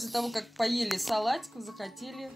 после того, как поели салатиков, захотели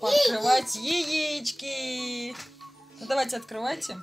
пооткрывать яички. Ну давайте открывайте.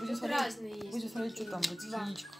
Будем смотреть, разные есть. будем смотреть, что там в этих Два. яичках.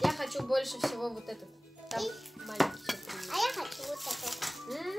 Я хочу больше всего вот этот. Там маленький. А я хочу вот это. М.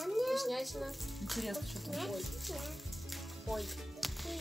Вкуснятина. Интересно, что там. Ой, ой.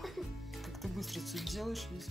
Как ты быстро все делаешь весь.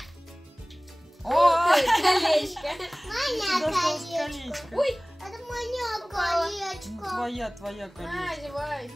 О! Ой, колечко. Моя колечко. Ой, Это моя колечко. твоя, твоя колечко. одевай.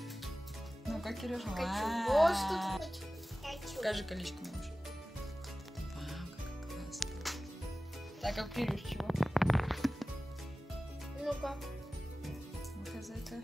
Ну, как Кирюша. Хочу. А. Вот что тут. Хочу. Покажи колечко, малыш. Вау, как классно. Так, а Кирюш чего? Ну-ка. Ну-ка, зайка.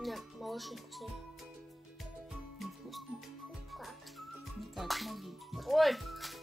Нет, малыши вкуснее. Никак, смотри. Ой,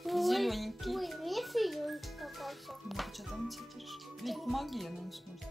Зелененький. Ой, мне фиюнчик попался. Ну, что там Кирюш? Вить, помоги, она не сможет.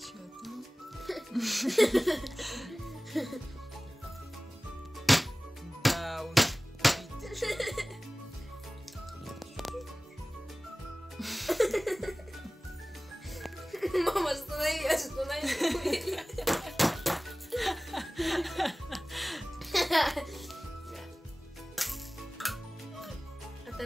Что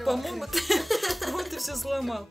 По-моему, ты, по-моему, ты все сломал.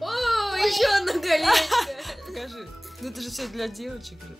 О, еще одно колечко. Покажи. Ну это же все для девочек же?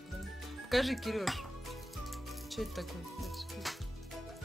Покажи, Кирюш. Что это такое?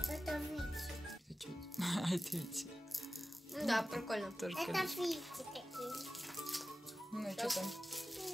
Это Вити. А, это Витя. Да, прикольно. Тоже Это. Вити такие. Ну, что там?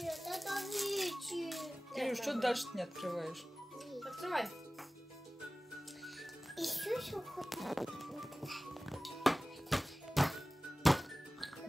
Нет, это Вити. Кирюш, что дальше ты не открываешь? Открывай. Еще сухой.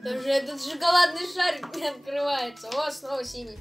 Это же этот шоколадный шарик не открывается. О, снова синий.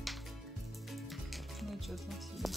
Ну, что там синий?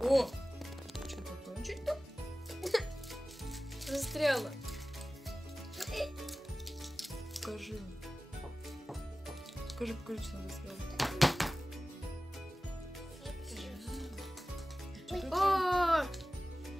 О! Что такое? Чуть тут. Застряла. Покажи. Покажи, покажи, что надо О,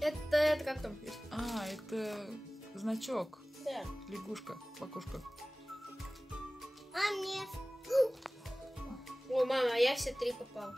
это, это как там? А, это значок. Да. Лягушка, покушка. А мне Ой, мама, а я все три попал.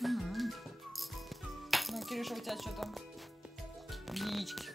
Ну, Кирюша, у тебя что там? Яички.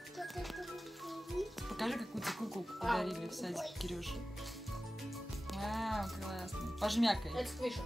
Покажи, какую-то куклу подарили в садике, Кирюша. Вау, классно. Пожмякай. Это сквиша.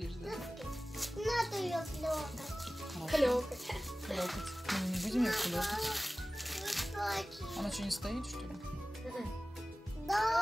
Сквиш, да. надо ее. Хорошо. Клёкать. Клёкать. Мы не будем ее клёкать. Она что, не стоит, что ли? Да.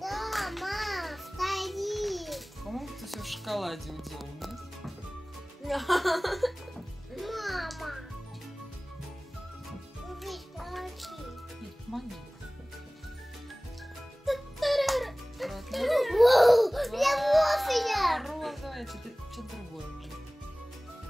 Да, мам, стоит. По-моему, ты все в шоколаде уделал, нет? Мама. Увидь, помоги.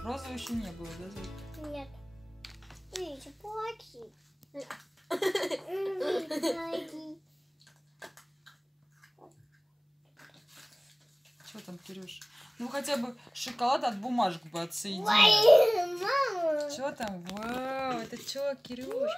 Розового еще не было, да, Зайка? Нет. Видите, помоги. Что там, Кирюш? Ну хотя бы шоколад от бумажек бы отсоединил. Что там? Вау, это что, Кирюш?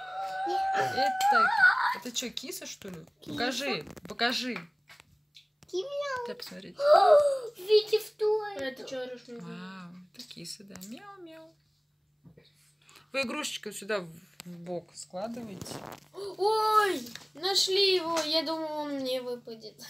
Это, это что, киса, что ли? Покажи, покажи. Дай посмотреть. Видите, что Это что, Руш, Вау, киса, да. Мяу-мяу. Вы игрушечку сюда в бок складываете. Ой, нашли его. Я думал, он мне выпадет.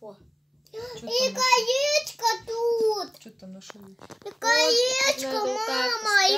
О, Что И колечко тут. что там нашел? И колечко, вот мама, и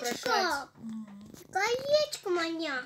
колечко. Колечко моя.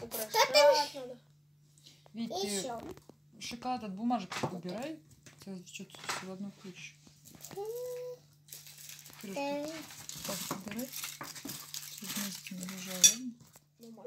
украшать надо. Ведь ты Еще шоколад от бумажек убирай. Сейчас что-то все в одну кучу. Так убирай. Вместе не лежал. Мяу, мяу.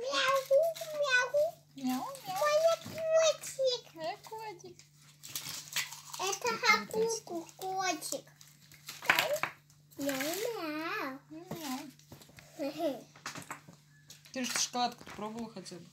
Мяу, мяу. Моя котик. Моя котик. Это хакуку, котик. Мяу, мяу. Мяу. Ты же шоколадку пробовала хотя бы?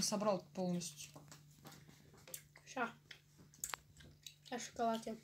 Не собрал полностью? Ща. Я шоколад ем.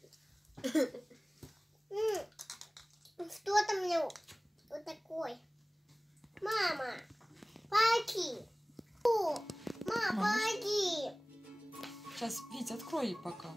Что там мне вот такой? Мама, помоги. О, Мама, Мама. помоги. Сейчас, Вить, открой ей пока.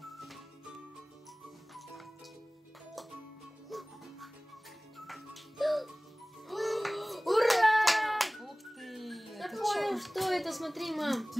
Ты! Я это понял, чё? что это, смотри, мам.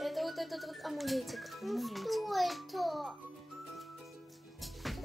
Это вот этот вот амулетик. Амулетик. что это?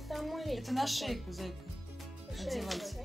Это амулетик. Это на шейку, зайка. Одевать.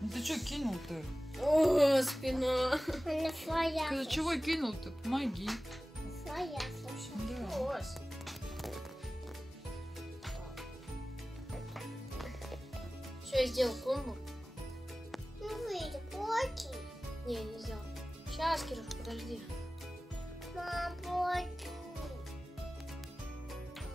Ну ты что кинул-то? О, спина. Она своя. Ты чего кинул-то? Помоги. Своя, слушай. Да. Все, я сделал клумбу. Не, не сделал. Сейчас, Кирюш, подожди. Мам, поки.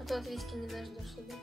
А то от Витьки не дождешься, да?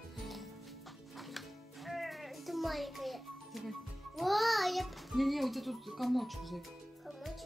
Ты маленькая. Давай. Ва, я Не-не, вот это тут комочек, зайка. помочь.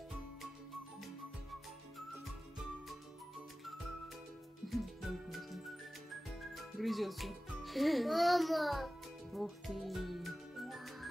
Грызет все. Мама. Ух ты.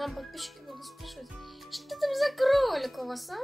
Мам, подписчики будут спрашивать, что там за кролик у вас, а?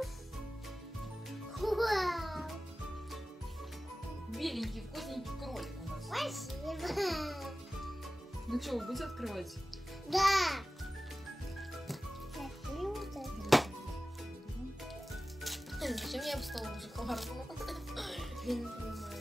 Вау. Беленький, вкусненький кролик у нас. Спасибо. Ну что, вы будете открывать? Да. Зачем я обстала уже шоколадку? Я не понимаю.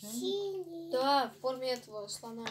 Синий. Да, в форме этого слона.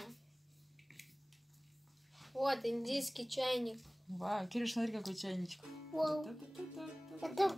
Вот, индийский чайник. Вау, Кирюш, смотри, какой чайничек. Вау. Это,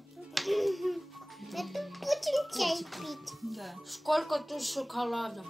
это будем чай пить. Да. Сколько тут шоколада?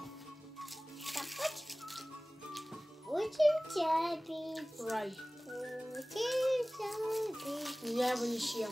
Будем чай пить. Рай. Будем чай пить. Я его не съем.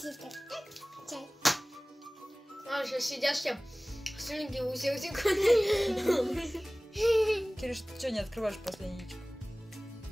Сидя. Так. А, сейчас сидят все. Слюнки у всех. Кирюш, ты что не открываешь последний яичко?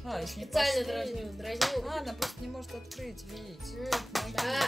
А, если не Специально дразню, дразню. А, она просто не может открыть, видеть. М, Да.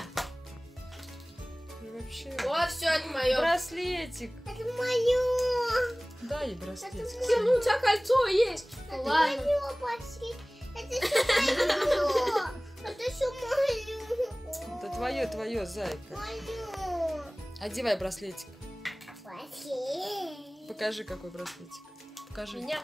И вообще. О, все, это мое. Браслетик. Это мое. Дай ей браслетик. Кир, ну у тебя кольцо есть. Это Ладно. мое. Это все мое. Это все мое. Это твое, твое, зайка. Мое. Одевай браслетик. Спасибо. Покажи, какой браслетик. Покажи. Меня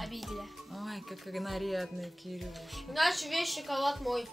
обидели. Ой, какая нарядная Кирюша. Иначе весь шоколад мой.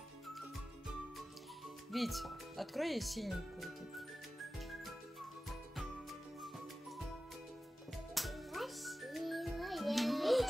Вить, открой ей синенькую.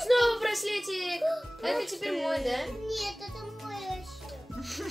Снова браслетик. Это теперь мой, да? Нет, это мой еще.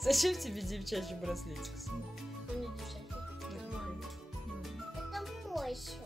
Зачем тебе девчачий браслетик? сын? Еще.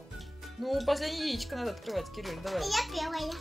Ну, последнее яичко надо открывать, Кирюш, давай. Я первая.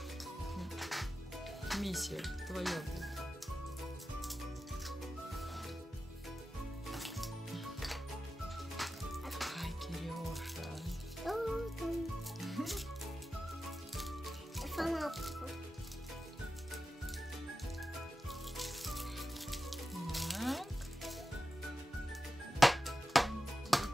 Миссия твоя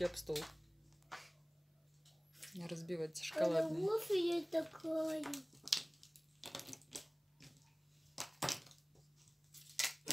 Яички об стол. Разбивать Это шоколадные. кофе такая.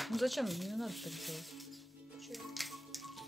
Ну зачем? Не надо так делать. Чё?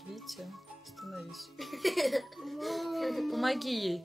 Витя, остановись. Помоги ей.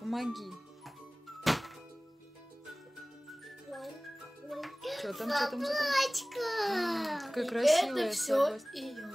Помоги. Что там, что там, что там? Какая красивая Это все ее.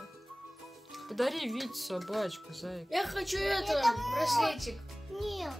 Подари Вите собачку, зайка. Я хочу это, браслетик. Нет.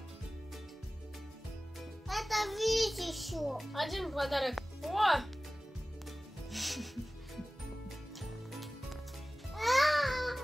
Это есть еще. Один подарок. О! А,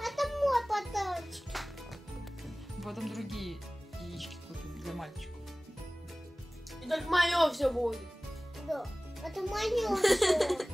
это мой подарок. Потом другие яички купим для мальчиков. И только мое все будет. Да, это мое все.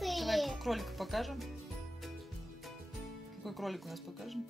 Давай вофли. кролика покажем. Какой кролик у нас покажем?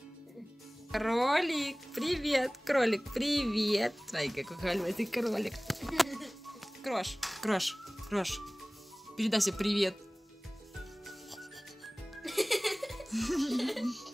Кролик, привет, кролик, привет. Смотри, какой халватый кролик. Крош, Крош, Крош, передай себе привет.